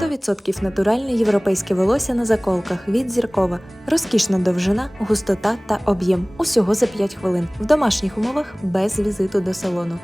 100% натуральне європейське волосся на заколках від зіркова, розкішна довжина, густота та об'єм. Усього за 5 хвилин. В домашніх умовах без візиту до салону.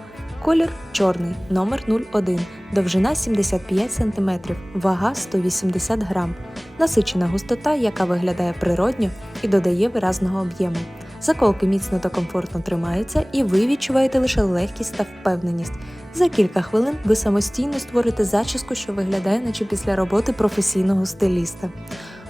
Колір чорний, номер 01, довжина 75 см, вага 180 грам. Насичена густота, яка виглядає природньо і додає виразного об'єму. Заколки міцно та комфортно тримаються, і ви відчуваєте лише легкість та впевненість. За кілька хвилин ви самостійно створите зачіску, що виглядає, наче після роботи професійного стиліста.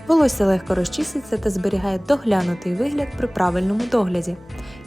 Волосся легко розчіситься та зберігає доглянутий вигляд при правильному догляді.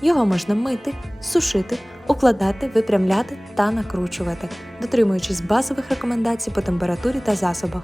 Його можна мити, сушити, укладати, випрямляти та накручувати, дотримуючись базових рекомендацій по температурі та засобах.